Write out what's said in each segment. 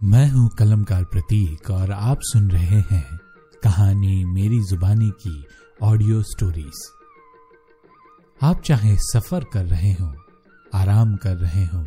मैं हूँ कलमकार प्रतीक और आप सुन रहे हैं कहानी मेरी जुबानी की ऑडियो स्टोरीज। आप चाहे सफ़र कर रहे हो, आराम कर रहे हो,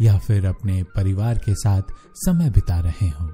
या फिर अपने परिवार के साथ समय बिता रहे हो,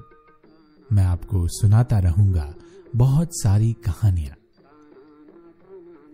मैं आपको सुनाता रहूँगा बहुत सारी कहानियाँ।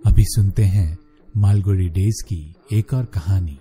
अभी सुनते हैं मालगुड़ी डेज़ की एक और कहानी,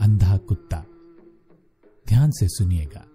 अंधा कुत्ता। ध्यान से सुनिएगा।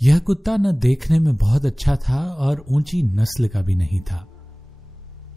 यह कुत्ता न देखने में बहुत अच्छा था और ऊँची नस्ल का भी नहीं था।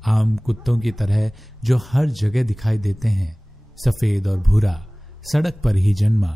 आम कुत्तों की तरह जो हर जगह दिखाई देते हैं, सफ़ेद और भूरा, सड़क पर ही जन्मा,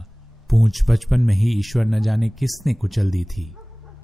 पूंछ बचपन में ही ईश्वर न जाने किसने कुचल दी थी।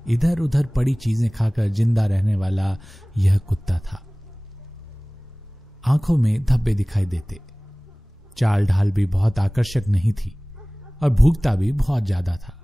इधर उधर पड़ी चीज़ें खाकर ज़िंदा रहने वाला यह कुत्ता था। आँखों में धब्बे दिखाई देते। चाल ढाल भी बहुत आकर्षक नहीं थी और भूखता भी बहुत ज़्यादा था।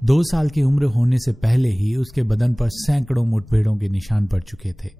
दो साल की उम्र होने से पहले ही उसके बदन पर सैकड़ों मुठभेड़ों के निशान पड़ चुके थे।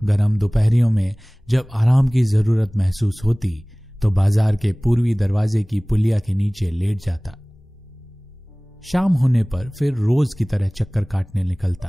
गर्म दोपहरियों में जब आराम की ज़रूरत महसूस होती तो बाज़ार के पूर्वी दरवाजे की पुलिया के नीचे लेट जाता। शाम होने पर फिर रोज की तरह चक्कर काटने निकलता।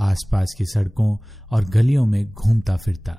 आसपास की सड़कों और गलियों में घूमता फिरता।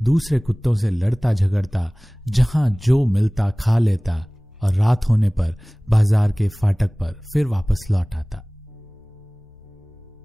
दूसरे कुत्तों से लड़ता झगड़ता, जहाँ जो मिलता खा लेता और रात होने पर बाज़ार के फाटक पर फिर वापस लौट आता।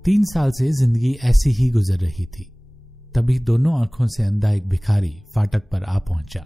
तीन साल से ज़िंदगी ऐसी ही गुजर रही थी। तभी दोनों आँखों से अंधा एक भिखारी फाटक पर आ पहुँचा।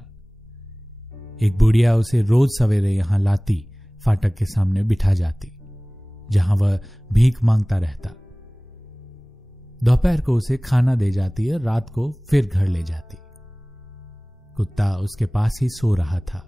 एक बुढ़िया उसे रोज सवेरे यहाँ लाती, फाटक के सामने बिठा जाती, जहाँ वह भीख माँगता रहता। दोपहर को उसे खाना दे जाती है रात को फिर घर ले जाती। कुत्ता उसके पास ही सो रहा था।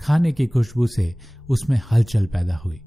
खाने की खुशबू से उसमें हलचल पैदा हुई।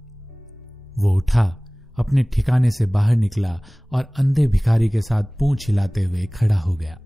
वो उठा, अपने ठिकाने से बाहर निकला और अंधे भिखारी के साथ पूंछ हिलाते हुए खड़ा हो गया।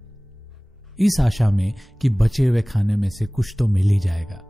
इस आशा में कि बचे हुए खाने में से कुछ तो मिल ही जाएगा।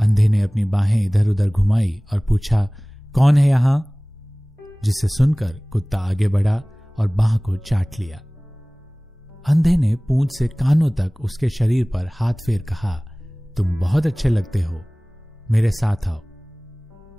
अंधे ने अपनी बाहें इधर उधर घुमाई और पूछा, कौन है यहाँ? जिसे सुनकर कुत्ता आगे बढ़ा और बाह को चाट लिया। अंधे ने पूंछ से कानों तक उसके शरीर पर हाथ फेर कहा तुम बहुत अच्छे लगते हो। मेरे साथ आओ।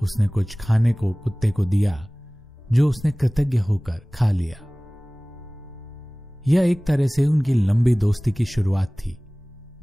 उसने कुछ खाने को, कुत्ते को दिया, जो उसने कृतज्ञ होकर खा लिया। यह एक तरह से उनकी लंबी दोस्ती की शुरुआत थी।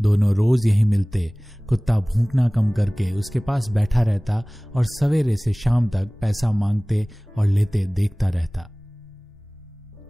दोनों रोज यही मिलते, कुत्ता भूखना कम करके उसके पास बैठा रहता और सवेरे से शाम तक पैसा मांगते और लेते देखता रहता।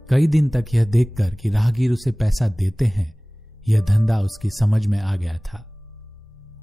कई दिन तक यह देखकर कि राहगीर उसे पैसा देते हैं, यह धंधा उसकी समझ में आ गया था।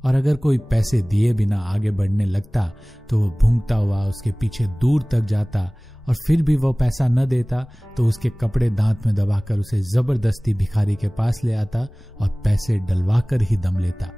और अगर कोई पैसे दिए बिना आगे बढ़ने लगता तो वो भूंगता हुआ उसके पीछे दूर तक जाता और फिर भी वो पैसा न देता तो उसके कपड़े दांत में दबाकर उसे ज़बरदस्ती भिखारी के पास ले आता और पैसे डलवाकर ही दम लेता।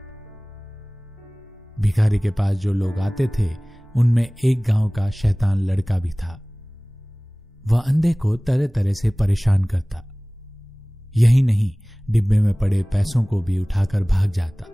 भिखारी के पास जो लोग आते थे, उनमें एक गाँव का शैतान लड़का भी था। वह अंधे को तरह तरह से परेशान करता। यही नहीं, डिब्बे में पड़े पैसों को भी उठाकर भाग जाता।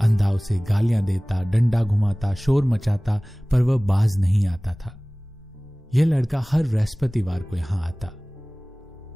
अंधा उसे गालियाँ देता, डंडा घुमाता, शोर मचाता, पर वह बाज नहीं आता था। यह लड़का हर बृहस्पतिवार को यहाँ आता।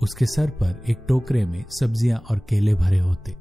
उसके सर पर एक टोकरे में सब्ज़ियाँ और केले भरे होते।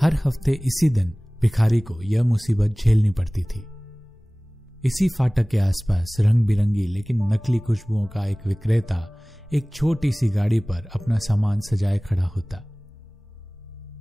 हर हफ़्ते इसी दिन भिखारी को यह मुसीबत झेलनी पड़ती थी। इसी फाटक के आसपास रंग बिरंगी लेकिन नकली खुशबुओं का एक विक्रेता एक छोटी सी गाड़ी पर अपना सामान सजाए खड़ा होता।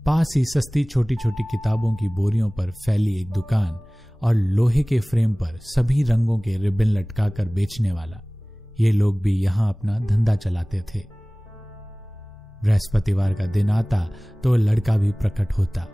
पास ही सस्ती छोटी छोटी किताबों की बोरियों पर फैली एक दुकान और लोहे के फ्रेम पर सभी रंगों के रिबन लटकाकर बेचने वाला। ये लोग भी यहाँ अपना धंधा चलाते थे। बृहस्पतिवार का दिन आता तो लड़का भी प्रकट होता।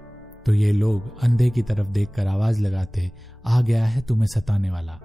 तो ये लोग अंधे की तरफ़ देखकर आवाज़ लगाते, आ गया है तुम्हें सताने वाला।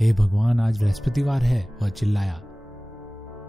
हे भगवान, आज बृहस्पतिवार है वह चिल्लाया।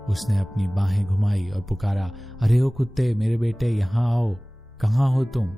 उसने अपनी बाहें घुमाई और पुकारा, अरे ओ कुत्ते, मेरे बेटे, यहाँ आओ। कहाँ हो तुम?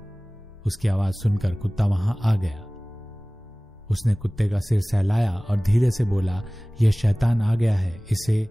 उसकी आवाज़ सुनकर कुत्ता वहाँ आ गया। उसने कुत्ते का सिर सहलाया और धीरे से बोला, यह शैतान आ गया है। इसे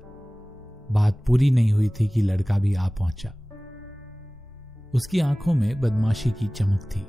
बात पूरी नहीं हुई थी कि लड़का भी आ पहुँचा। उसकी आँखों में बदमाशी की चमक थी।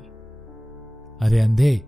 अरे अंधे,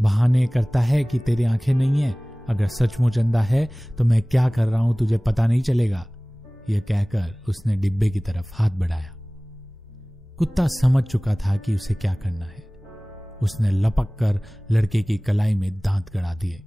बहाने करता है कि तेरी आँखें नहीं है? अगर सचमुच अंधा है तो मैं क्या कर रहा हूँ? तुझे पता नहीं चलेगा। यह कहकर उसने डिब्बे की तरफ़ हाथ बढ़ाया। कुत्ता समझ चुका था कि उसे क्या करना है। उसने लपक कर लड़के की कलाई में दांत गड़ा दिए।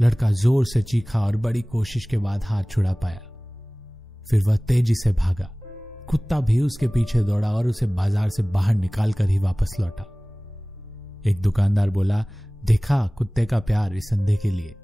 लड़का ज़ोर से चीखा और बड़ी कोशिश के बाद हाथ छुड़ा पाया। फिर वह तेज़ी से भागा। कुत्ता भी उसके पीछे दौड़ा और उसे बाज़ार से बाहर निकाल कर ही वापस लौटा। एक दुकानदार बोला, देखा, कुत्ते का प्यार इस अंधे के लिए।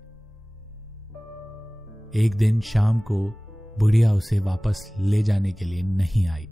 एक दिन शाम को बुढ़िया उसे वापस ले जाने के लिए नहीं आई।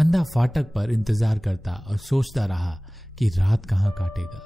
अंधा फाटक पर इंतज़ार करता और सोचता रहा कि रात कहाँ काटेगा।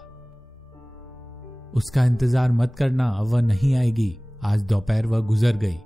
उसका इंतज़ार मत करना, अब वह नहीं आएगी। आज दोपहर वह गुजर गई।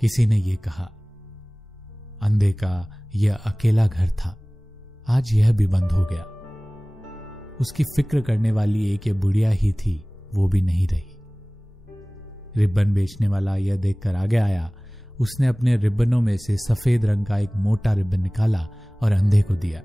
किसी ने यह कहा, अंधे का यह अकेला घर था। आज यह भी बंद हो गया। उसकी फ़िक्र करने वाली एक बुढ़िया ही थी, वो भी नहीं रही। रिबन बेचने वाला यह देखकर आगे आया। उसने अपने रिबनों में से सफ़ेद रंग का एक मोटा रिबन निकाला और अंधे को दिया।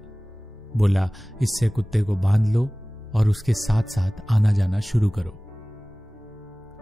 बोला, इससे कुत्ते को बाँध लो और उसके साथ साथ आना जाना शुरू करो।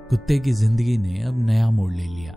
कुत्ते की ज़िंदगी ने अब नया मोड़ ले लिया।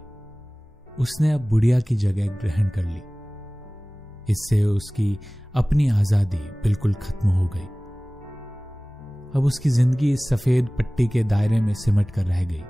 उसने अब बुढ़िया की जगह ग्रहण कर ली। इससे उसकी अपनी आज़ादी बिल्कुल खत्म हो गई। अब उसकी ज़िंदगी इस सफ़ेद पट्टी के दायरे में सिमट कर रह गई।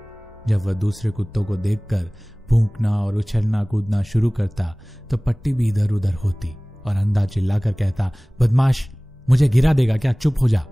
जब वह दूसरे कुत्तों को देखकर भूखना और उछलना कूदना शुरू करता तो पट्टी भी इधर उधर होती। और अंधा चिल्लाकर कहता, बदमाश, मुझे गिरा देगा क्या? चुप हो जा.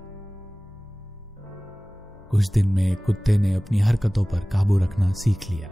कुछ दिन में कुत्ते ने अपनी हरकतों पर काबू रखना सीख लिया।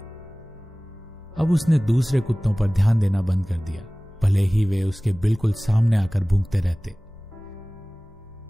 अब उसने दूसरे कुत्तों पर ध्यान देना बंद कर दिया। भले ही वे उसके बिल्कुल सामने आकर भूखते रहते।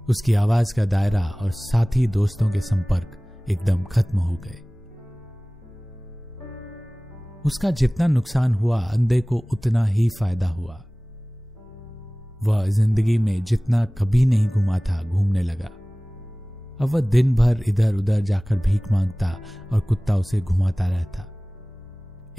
उसकी आवाज़ का दायरा और साथी दोस्तों के संपर्क एकदम खत्म हो गए। उसका जितना नुकसान हुआ, अंधे को उतना ही फ़ायदा हुआ। वह ज़िंदगी में जितना कभी नहीं घुमा था, घूमने लगा। अब वह दिन भर इधर उधर जाकर भीख माँगता और कुत्ता उसे घुमाता रहता।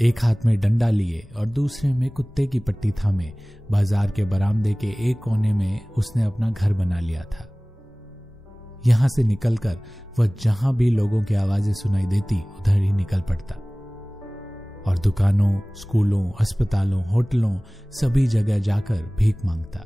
एक हाथ में डंडा लिए और दूसरे में कुत्ते की पट्टी थामे। बाज़ार के बरामदे के एक कोने में उसने अपना घर बना लिया था। यहाँ से निकलकर वह जहाँ भी लोगों की आवाज़ें सुनाई देती, उधर ही निकल पड़ता। और दुकानों, स्कूलों, अस्पतालों, होटलों, सभी जगह जाकर भीख माँगता।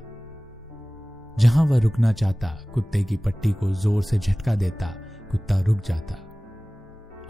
जहाँ वह रुकना चाहता, कुत्ते की पट्टी को ज़ोर से झटका देता, कुत्ता रुक जाता।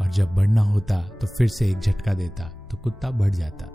और जब बढ़ना होता तो फिर से एक झटका देता तो कुत्ता बढ़ जाता।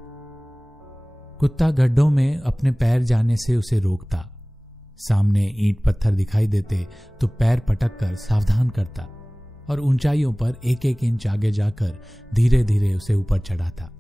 कुत्ता गड्ढों में अपने पैर जाने से उसे रोकता। सामने ईंट पत्थर दिखाई देते तो पैर पटक कर सावधान करता। और ऊंचाइयों पर एक एक इंच आगे जाकर धीरे धीरे उसे ऊपर चढ़ाता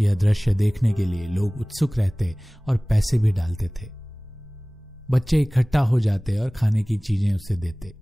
यह दृश्य देखने के लिए लोग उत्सुक रहते और पैसे भी डालते थे। बच्चे इकट्ठा हो जाते और खाने की चीज़ें उसे देते।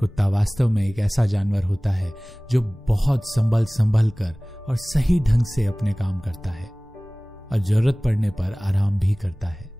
कुत्ता वास्तव में एक ऐसा जानवर होता है जो बहुत संभल संभल कर और सही ढंग से अपने काम करता है और ज़रूरत पड़ने पर आराम भी करता है।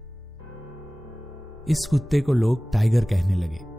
इस कुत्ते को लोग टाइगर कहने लगे।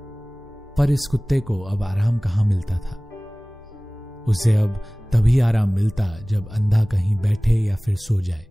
पर इस कुत्ते को अब आराम कहाँ मिलता था? उसे अब तभी आराम मिलता जब अंधा कहीं बैठे या फिर सो जाए।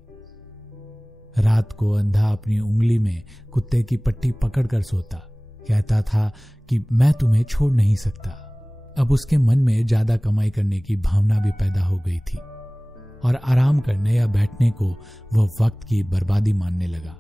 रात को अंधा अपनी उंगली में कुत्ते की पट्टी पकड़कर सोता। कहता था कि मैं तुम्हें छोड़ नहीं सकता। अब उसके मन में ज़्यादा कमाई करने की भावना भी पैदा हो गई थी। और आराम करने या बैठने को वह वक्त की बर्बादी मानने लगा।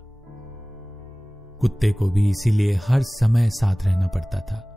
कुत्ते को भी इसीलिए हर समय साथ रहना पड़ता था।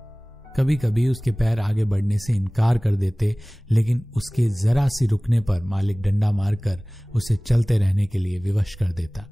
कभी कभी उसके पैर आगे बढ़ने से इनकार कर देते, लेकिन उसके जरा सी रुकने पर मालिक डंडा मारकर उसे चलते रहने के लिए विवश कर देता।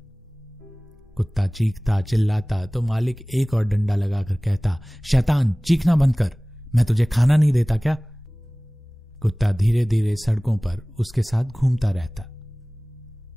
कुत्ता चीखता, चिल्लाता तो मालिक एक और डंडा लगाकर कहता, शैतान, चीखना बंद कर। मैं तुझे खाना नहीं देता क्या? कुत्ता धीरे धीरे सड़कों पर उसके साथ घूमता रहता।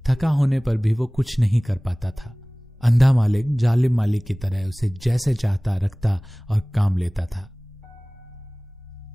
थका होने पर भी वो कुछ नहीं कर पाता था। अंधा मालिक, जालिम मालिक की तरह उसे जैसे चाहता, रखता और काम लेता था।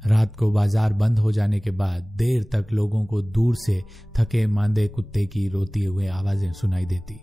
रात को बाज़ार बंद हो जाने के बाद देर तक लोगों को दूर से थके मांदे कुत्ते की रोती हुए आवाज़ें सुनाई देती।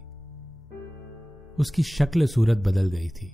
उसकी शक्ल सूरत बदल गई थी।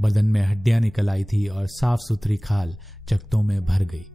बदन में हड्डियाँ निकल आई थी और साफ़ सुथरी खाल चकतों में भर गई।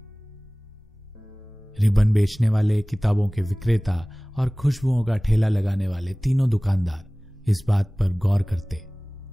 रिबन बेचने वाले, किताबों के विक्रेता और खुशबुओं का ठेला लगाने वाले तीनों दुकानदार इस बात पर गौर करते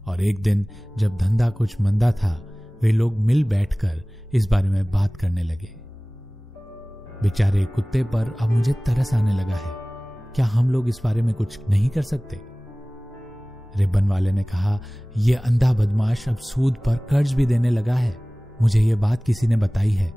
और एक दिन जब धंधा कुछ मंदा था वे लोग मिल बैठकर इस बारे में बात करने लगे। बेचारे कुत्ते पर अब मुझे तरस आने लगा है। क्या हम लोग इस बारे में कुछ नहीं कर सकते? रिबन वाले ने कहा यह अंधा बदमाश अब सूद पर कर्ज भी देने लगा है। मुझे यह बात किसी ने बताई है।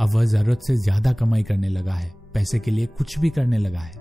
अब वह ज़रूरत से ज़्यादा कमाई करने लगा है। पैसे के लिए कुछ भी करने लगा है।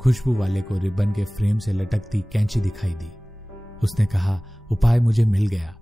खुशबू वाले को रिबन के फ्रेम से लटकती कैंची दिखाई दी। उसने कहा, उपाय मुझे मिल गया।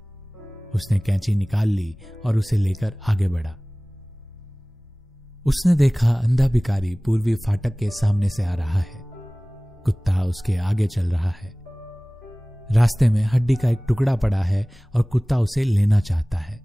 उसने कैंची निकाल ली और उसे लेकर आगे बढ़ा। उसने देखा अंधा भिकारी पूर्वी फाटक के सामने से आ रहा है। कुत्ता उसके आगे चल रहा है। रास्ते में हड्डी का एक टुकड़ा पड़ा है और कुत्ता उसे लेना चाहता है।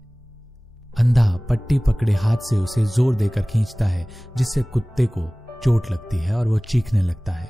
अंधा पट्टी पकड़े हाथ से उसे ज़ोर देकर खींचता है, जिससे कुत्ते को चोट लगती है और वो चीखने लगता है।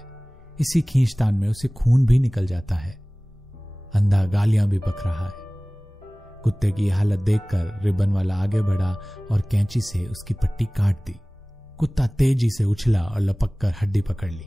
इसी खींचतान में उसे खून भी निकल जाता है। अंधा गालियाँ भी बक रहा है। कुत्ते की हालत देखकर रिबन वाला आगे बढ़ा और कैंची से उसकी पट्टी काट दी। कुत्ता तेज़ी से उछला और लपक कर हड्डी पकड़ ली।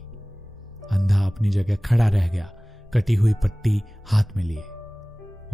अंधा अपनी जगह खड़ा रह गया। कटी हुई पट्टी हाथ में लिए।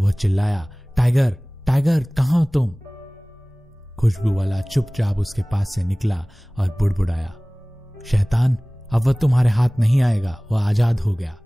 वह चिल्लाया, टाइगर टाइगर, कहा तुम? खुशबू वाला चुपचाप उसके पास से निकला और बुड़बुड़ाया, शैतान, अब वह तुम्हारे हाथ नहीं आएगा। वह आज़ाद हो गया।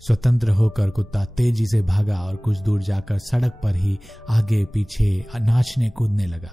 स्वतंत्र होकर कुत्ता तेज़ी से भागा और कुछ दूर जाकर सड़क पर ही आगे पीछे नाचने कूदने लगा।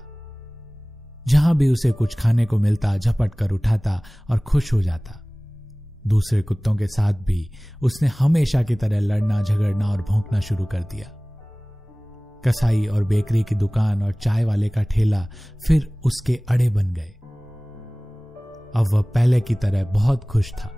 जहाँ भी उसे कुछ खाने को मिलता, झपट कर उठाता और खुश हो जाता। दूसरे कुत्तों के साथ भी उसने हमेशा की तरह लड़ना, झगड़ना और भौंकना शुरू कर दिया। कसाई और बेकरी की दुकान और चाय वाले का ठेला फिर उसके अड़े बन गए। अब वह पहले की तरह बहुत खुश था।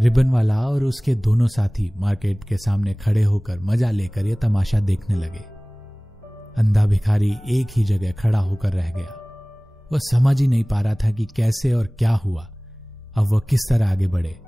रिबन वाला और उसके दोनों साथी मार्केट के सामने खड़े होकर मज़ा लेकर यह तमाशा देखने लगे। अंधा भिखारी एक ही जगह खड़ा होकर रह गया। वह समझ ही नहीं पा रहा था कि कैसे और क्या हुआ। अब वह किस तरह आगे बढ़े।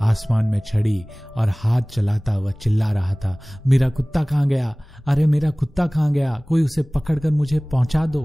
आसमान में छड़ी और हाथ चलाता वह चिल्ला रहा था, मेरा कुत्ता कहाँ गया? अरे मेरा कुत्ता कहाँ गया? कोई उसे पकड़कर मुझे पहुँचा दो।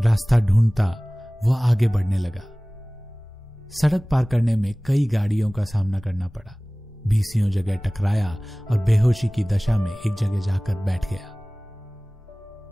रास्ता ढूंढता वह आगे बढ़ने लगा। सड़क पार करने में कई गाड़ियों का सामना करना पड़ा। बीसियों जगह टकराया और बेहोशी की दशा में एक जगह जाकर बैठ गया।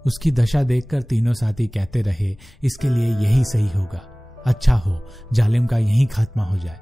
उसकी दशा देखकर तीनों साथी कहते रहे, इसके लिए यही सही होगा। अच्छा हो, जालिम का यही खात्मा हो जाए।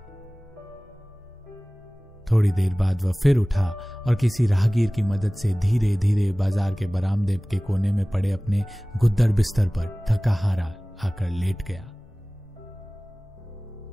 थोड़ी देर बाद वह फिर उठा और किसी राहगीर की मदद से धीरे धीरे बाज़ार के बरामदेव के कोने में पड़े अपने गुद्दर बिस्तर पर थका हारा आकर लेट गया।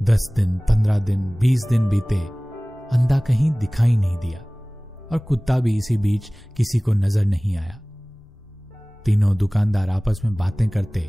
दस दिन, पंद्रह दिन, बीस दिन बीते, अंधा कहीं दिखाई नहीं दिया और कुत्ता भी इसी बीच किसी को नज़र नहीं आया। तीनों दुकानदार आपस में बातें करते,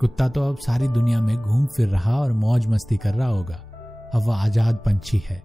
कुत्ता तो अब सारी दुनिया में घूम फिर रहा और मौज मस्ती कर रहा होगा। अब वह आज़ाद पंछी है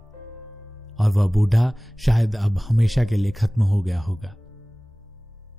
और वह बूढ़ा शायद अब हमेशा के लिए खत्म हो गया होगा।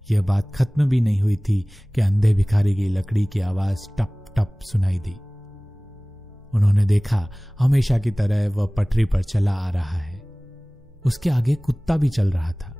यह बात खत्म भी नहीं हुई थी कि अंधे भिखारी की लकड़ी की आवाज़ टप टप सुनाई दी। उन्होंने देखा, हमेशा की तरह वह पटरी पर चला आ रहा है। उसके आगे कुत्ता भी चल रहा था।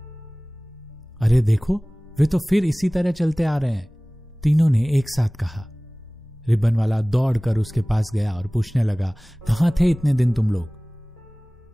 अरे देखो, वे तो फिर इसी तरह चलते आ रहे हैं। तीनों ने एक साथ कहा। रिबन वाला दौड़कर उसके पास गया और पूछने लगा, कहाँ थे इतने दिन तुम लोग?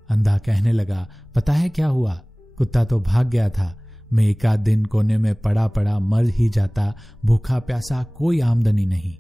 अंधा कहने लगा, पता है क्या हुआ? कुत्ता तो भाग गया था। मैं एक आध दिन कोने में पड़ा पड़ा मर ही जाता, भूखा प्यासा कोई आमदनी नहीं।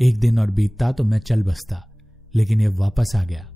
एक दिन और बीतता तो मैं चल बसता। लेकिन ये वापस आ गया।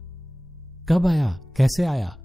कब आया? कैसे आया?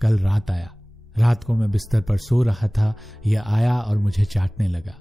कल रात आया। रात को मैं बिस्तर पर सो रहा था यह आया और मुझे चाटने लगा।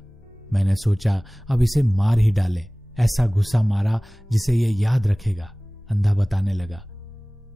मैंने सोचा, अब इसे मार ही डाले। ऐसा गुस्सा मारा जिसे यह याद रखेगा, अंधा बताने लगा।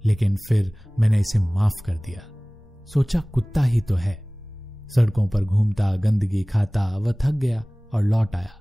लेकिन फिर मैंने इसे माफ़ कर दिया। सोचा, कुत्ता ही तो है। सड़कों पर घूमता, गंदगी खाता, वह थक गया और लौट आया।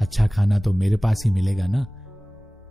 अच्छा खाना तो मेरे पास ही मिलेगा ना?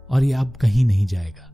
और यह अब कहीं नहीं जाएगा।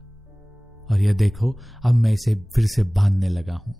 और यह देखो, अब मैं इसे फिर से बांधने लगा हूँ।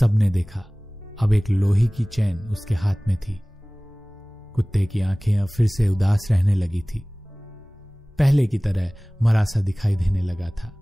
सबने देखा, अब एक लोही की चैन उसके हाथ में थी। कुत्ते की आँखें अब फिर से उदास रहने लगी थी। पहले की तरह मरासा दिखाई देने लगा था।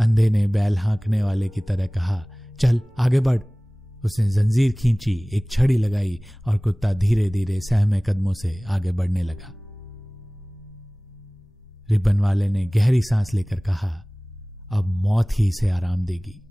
अंधे ने बैल हाँकने वाले की तरह कहा, चल, आगे बढ़। उसने जंजीर खींची, एक छड़ी लगाई और कुत्ता धीरे धीरे सहमे कदमों से आगे बढ़ने लगा। रिबन वाले ने गहरी सांस लेकर कहा, अब मौत ही इसे आराम देगी।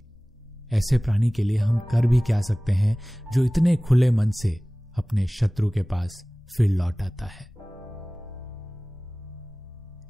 ऐसे प्राणी के लिए हम कर भी क्या सकते हैं जो इतने खुले मन से अपने शत्रु के पास फिर लौट आता है?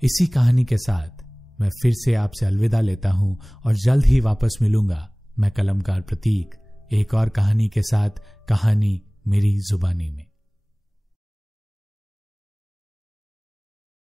इसी कहानी के साथ मैं फिर से आपसे अलविदा लेता हूँ और जल्द ही वापस मिलूँगा मैं कलमकार प्रतीक, एक और कहानी के साथ कहानी मेरी जुबानी में।